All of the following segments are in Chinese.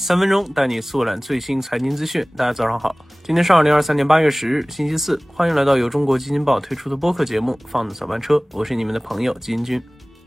三分钟带你速览最新财经资讯。大家早上好，今天是二零二三年八月十日，星期四。欢迎来到由中国基金报推出的播客节目《放的早班车》，我是你们的朋友基金君。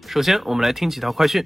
首先，我们来听几条快讯。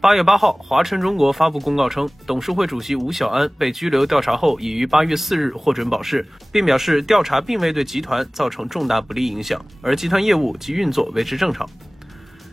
八月八号，华晨中国发布公告称，董事会主席吴晓安被拘留调查后，已于八月四日获准保释，并表示调查并未对集团造成重大不利影响，而集团业务及运作维持正常。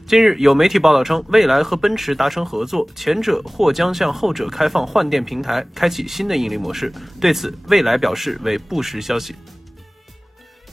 近日有媒体报道称，蔚来和奔驰达成合作，前者或将向后者开放换电平台，开启新的盈利模式。对此，蔚来表示为不实消息。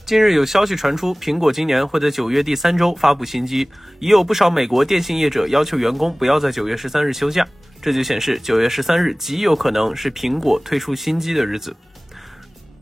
近日有消息传出，苹果今年会在九月第三周发布新机，已有不少美国电信业者要求员工不要在九月十三日休假，这就显示九月十三日极有可能是苹果推出新机的日子。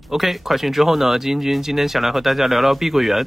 OK，快讯之后呢，金军今天想来和大家聊聊碧桂园。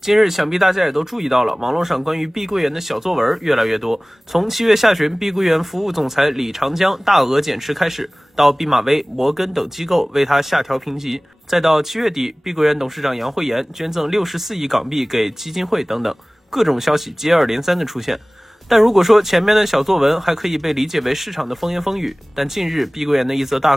今日想必大家也都注意到了，网络上关于碧桂园的小作文越来越多。从七月下旬，碧桂园服务总裁李长江大额减持开始，到毕马威、摩根等机构为他下调评级，再到七月底，碧桂园董事长杨惠妍捐赠六十四亿港币给基金会等等，各种消息接二连三的出现。但如果说前面的小作文还可以被理解为市场的风言风语，但近日碧桂园的一则大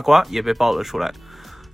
瓜也被爆了出来。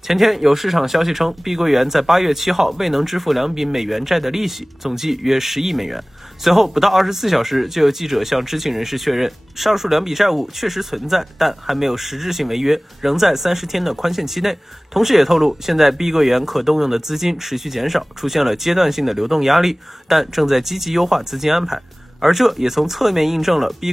前天有市场消息称，碧桂园在八月七号未能支付两笔美元债的利息，总计约十亿美元。随后不到二十四小时，就有记者向知情人士确认，上述两笔债务确实存在，但还没有实质性违约，仍在三十天的宽限期内。同时也透露，现在碧桂园可动用的资金持续减少，出现了阶段性的流动压力，但正在积极优化资金安排。而这也从侧面印证了碧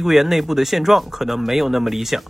桂园内部的现状可能没有那么理想。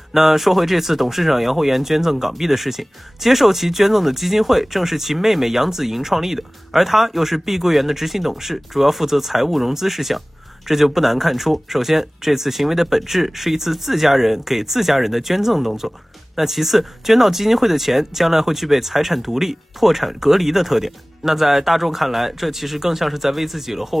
那说回这次董事长杨惠妍捐赠港币的事情，接受其捐赠的基金会正是其妹妹杨子莹创立的，而她又是碧桂园的执行董事，主要负责财务融资事项，这就不难看出，首先这次行为的本质是一次自家人给自家人的捐赠动作，那其次捐到基金会的钱将来会具备财产独立、破产隔离的特点，那在大众看来，这其实更像是在为自己留后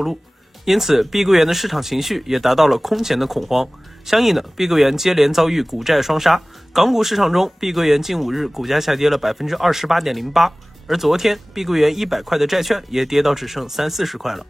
路。因此，碧桂园的市场情绪也达到了空前的恐慌。相应的，碧桂园接连遭遇股债双杀。港股市场中，碧桂园近五日股价下跌了百分之二十八点零八，而昨天，碧桂园一百块的债券也跌到只剩三四十块了。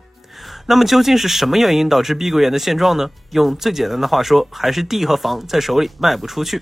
那么，究竟是什么原因导致碧桂园的现状呢？用最简单的话说，还是地和房在手里卖不出去。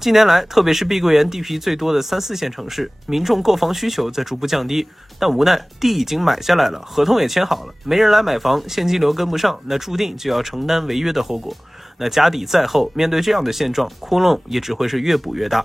近年来，特别是碧桂园地皮最多的三四线城市，民众购房需求在逐步降低，但无奈地已经买下来了，合同也签好了，没人来买房，现金流跟不上，那注定就要承担违约的后果。那家底再厚，面对这样的现状，窟窿也只会是越补越大。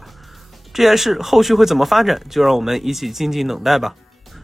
这件事后续会怎么发展，就让我们一起静静等待吧。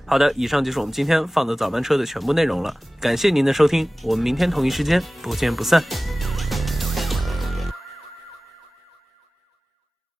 好的，以上就是我们今天放的早班车的全部内容了，感谢您的收听，我们明天同一时间不见不散。